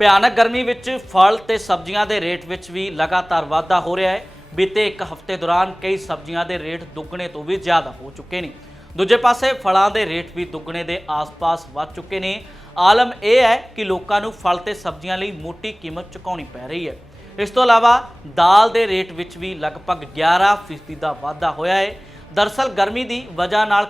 ਭਿਆਨਕ ਗਰਮੀ ਵਿੱਚ ਫਲ ਤੇ ਸਬਜ਼ੀਆਂ ਦੇ ਰੇਟ ਵਿੱਚ ਵੀ ਲਗਾਤਾਰ ਵਾਧਾ ਹੋ ਰਿਹਾ ਹੈ। ਬੀਤੇ ਇੱਕ ਹਫ਼ਤੇ ਦੌਰਾਨ ਕਈ ਸਬਜ਼ੀਆਂ ਦੇ ਰੇਟ ਦੁੱਗਣੇ ਤੋਂ ਵੀ ਜ਼ਿਆਦਾ ਹੋ ਚੁੱਕੇ ਨੇ। ਦੂਜੇ ਪਾਸੇ ਫਲਾਂ ਦੇ ਰੇਟ ਵੀ ਦੁੱਗਣੇ ਦੇ ਆਸ-ਪਾਸ ਵੱਧ ਚੁੱਕੇ ਨੇ। ਆਲਮ ਇਹ ਹੈ ਕਿ ਲੋਕਾਂ ਨੂੰ ਫਲ ਤੇ ਸਬਜ਼ੀਆਂ ਲਈ ਮੋਟੀ ਕੀਮਤ ਚੁਕਾਉਣੀ ਪੈ ਰਹੀ ਹੈ। ਇਸ ਤੋਂ ਇਲਾਵਾ ਦਾਲ ਦੇ ਰੇਟ ਵਿੱਚ ਵੀ ਲਗਭਗ 11% ਦਾ ਵਾਧਾ ਹੋਇਆ ਹੈ। ਦਰਸਲ ਗਰਮੀ ਦੀ ਵਜ੍ਹਾ ਨਾਲ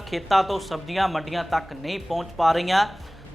ਖੇਤਾਂ ਤੋਂ ਸਬਜ਼ੀਆਂ ਮੰਡੀਆਂ ਤੱਕ ਨਹੀਂ ਪਹੁੰਚ ਪਾ ਰਹੀਆਂ।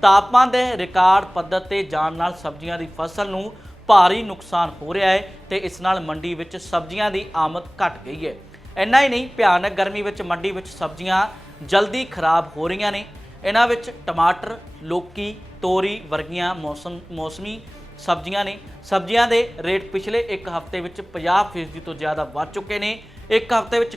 ਤਾਪਮਾਨ ਦੇ ਰਿਕਾਰਡ ਪੱਧਰ ਤੇ ਜਾਣ ਨਾਲ ਸਬਜ਼ੀਆਂ ਦੀ ਫਸਲ ਨੂੰ ਭਾਰੀ ਨੁਕਸਾਨ ਹੋ ਰਿਹਾ ਹੈ ਤੇ ਇਸ ਨਾਲ ਮੰਡੀ ਵਿੱਚ ਸਬਜ਼ੀਆਂ ਦੀ ਆਮਦ ਘਟ ਗਈ ਹੈ। ਇੰਨਾ ਹੀ ਨਹੀਂ, ਭਿਆਨਕ ਗਰਮੀ ਵਿੱਚ ਮੰਡੀ ਵਿੱਚ ਸਬਜ਼ੀਆਂ ਜਲਦੀ ਖਰਾਬ ਹੋ ਰਹੀਆਂ ਨੇ। ਇਹਨਾਂ ਵਿੱਚ ਟਮਾਟਰ, ਲੋਕੀ, ਤੋਰੀ ਵਰਗੀਆਂ ਮੌਸਮ, ਮੌਸਮੀ ਸਬਜ਼ੀਆਂ ਨੇ। ਸਬਜ਼ੀਆਂ ਦੇ ਰੇਟ ਪਿਛਲੇ ਇੱਕ ਹਫ਼ਤੇ ਵਿੱਚ 50% ਤੋਂ ਜ਼ਿਆਦਾ ਵੱਧ ਚੁੱਕੇ ਨੇ। ਇੱਕ ਹਫ਼ਤੇ ਵਿੱਚ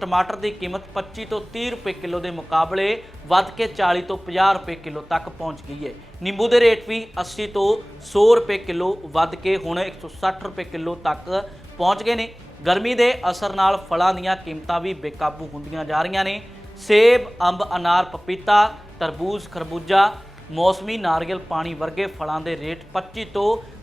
ਟਮਾਟਰ ਦੀ ਕੀਮਤ 25 ਤੋਂ 30 ਰੁਪਏ ਕਿਲੋ ਦੇ ਮੁਕਾਬਲੇ ਵੱਧ ਕੇ 40 ਤੋਂ 50 ਰੁਪਏ ਕਿਲੋ ਤੱਕ ਪਹੁੰਚ ਗਈ ਹੈ। ਨਿੰਬੂ ਦੇ ਰੇਟ ਵੀ 80 ਤੋਂ 100 ਰੁਪਏ ਕਿਲੋ ਵੱਧ ਕੇ ਹੁਣ 160 ਰੁਪਏ ਕਿਲੋ ਤੱਕ ਪਹੁੰਚ ਗਏ ਨੇ। ਗਰਮੀ ਦੇ ਅਸਰ ਨਾਲ ਫਲਾਂ ਦੀਆਂ ਕੀਮਤਾਂ ਵੀ ਬੇਕਾਬੂ ਹੁੰਦੀਆਂ ਜਾ ਰਹੀਆਂ ਨੇ। ਸੇਬ, ਅੰਬ, ਅਨਾਰ, ਪਪੀਤਾ, ਤਰਬੂਜ, ਖਰਬੂਜਾ ਮੌਸਮੀ ਨਾਰੀਅਲ ਪਾਣੀ ਵਰਗੇ ਫਲਾਂ ਦੇ ਰੇਟ 25 ਤੋਂ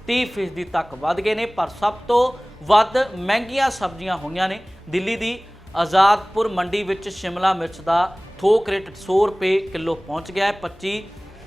30% ਤੱਕ ਵੱਧ ਗਏ ਨੇ, ਪਰ ਸਭ ਤੋਂ ਵੱਧ ਮਹਿੰਗੀਆਂ ਸਬਜ਼ੀਆਂ ਹੋਈਆਂ ਨੇ। ਦਿੱਲੀ ਦੀ ਆਜ਼ਾਦਪੁਰ ਮੰਡੀ ਵਿੱਚ ਸ਼ਿਮਲਾ ਮਿਰਚ ਦਾ ਥੋਕ ਰੇਟ 100 ਰੁਪਏ ਕਿਲੋ ਪਹੁੰਚ ਗਿਆ ਹੈ। 25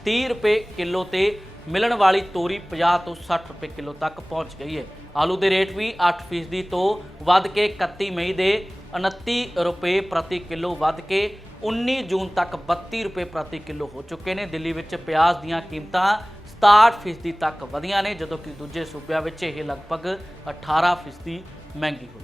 30 ਰੁਪਏ ਕਿਲੋ ਤੇ ਮਿਲਣ ਵਾਲੀ ਤੋਰੀ 50 ਤੋਂ 60 ਰੁਪਏ ਕਿਲੋ ਤੱਕ ਪਹੁੰਚ ਗਈ ਹੈ। ਆਲੂ ਦੇ ਰੇਟ ਵੀ 8% ਤੋਂ ਵੱਧ ਕੇ 31 ਮਈ ਦੇ 29 ਰੁਪਏ ਪ੍ਰਤੀ ਕਿਲੋ ਵੱਧ ਕੇ 19 ਜੂਨ ਤੱਕ 32 ਰੁਪਏ ਪ੍ਰਤੀ ਕਿਲੋ ਹੋ ਚੁੱਕੇ ਨੇ। ਦਿੱਲੀ ਵਿੱਚ ਪਿਆਜ਼ ਦੀਆਂ ਕੀਮਤਾਂ 67% ਤੱਕ ਵਧੀਆਂ ਨੇ, ਜਦੋਂ ਕਿ ਦੂਜੇ ਸੂਬਿਆਂ ਵਿੱਚ ਇਹ ਲਗਭਗ 18% ਮਹਿੰਗੀ ਹੋਈ।